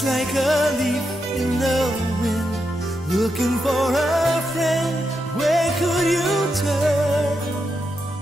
Once like a leaf in the wind, looking for a friend, where could you turn?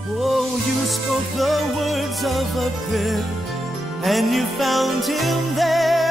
Oh, you spoke the words of a prayer, and you found him there.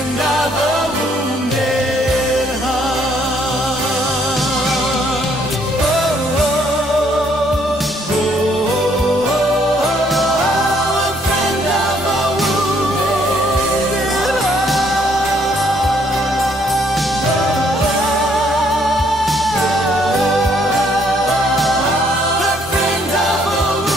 another